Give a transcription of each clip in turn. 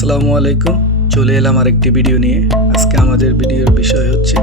আসসালামু আলাইকুম। চলে এলাম আরেকটি ভিডিও নিয়ে। আজকে আমাদের ভিডিওর বিষয় হচ্ছে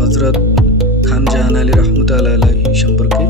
হজরত খান জাহান আলী রহমতুল্লাহ আলাহি সম্পর্কে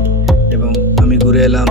এবং আমি ঘুরে এলাম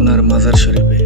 ওনার মাজার শরীফে।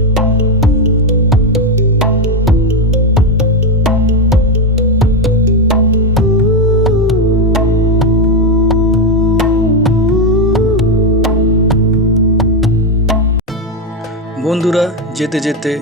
বন্ধুরা, যেতে যেতে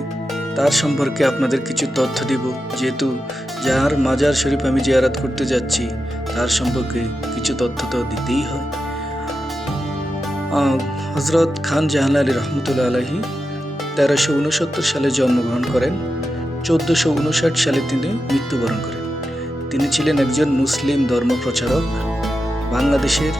তার সম্পর্কে আপনাদের কিছু তথ্য দিব। যেহেতু যার মাজার শরীফ আমি জিয়ারাত করতে যাচ্ছি, তার সম্পর্কে কিছু তথ্য তো দিতেই হয়। হজরত খান জাহান আলী রহমতুল্লা আলহী তেরোশো উনসত্তর সালে জন্মগ্রহণ করেন, চোদ্দোশো উনষাট সালে তিনি মৃত্যুবরণ করেন। তিনি ছিলেন একজন মুসলিম ধর্মপ্রচারক। বাংলাদেশের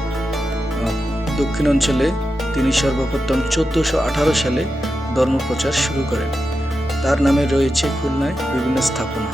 দক্ষিণ অঞ্চলে তিনি সর্বপ্রথম চোদ্দোশো আঠারো সালে ধর্মপ্রচার শুরু করেন। তার নামে রয়েছে খুলনায় বিভিন্ন স্থাপনা।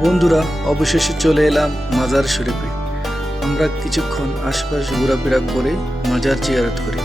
বন্ধুরা, অবশেষে চলে এলাম মাজার শরীফে। আমরা কিছুক্ষণ আশপাশ ঘোরাফেরা করে মাজার জিয়ারত করি।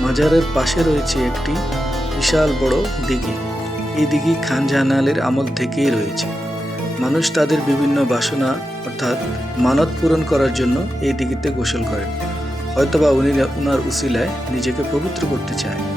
মাজারের পাশে রয়েছে একটি বিশাল বড় দিঘি। এই দিঘি খান জাহানালের আমল থেকেই রয়েছে। মানুষ তাদের বিভিন্ন বাসনা, অর্থাৎ মানত পূরণ করার জন্য এই দিঘিতে গোসল করেন হয়তোবা উনি উনার উসিলায় নিজেকে পবিত্র করতে চায়।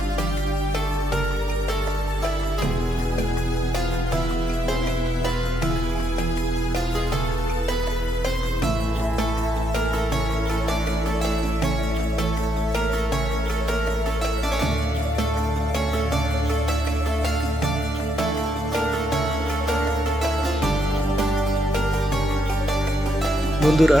বন্ধুরা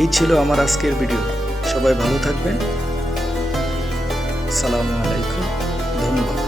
এই ছিল আমার আজকের ভিডিও সবাই ভালো থাকবেন। সালামু আলাইকুম। ধন্যবাদ।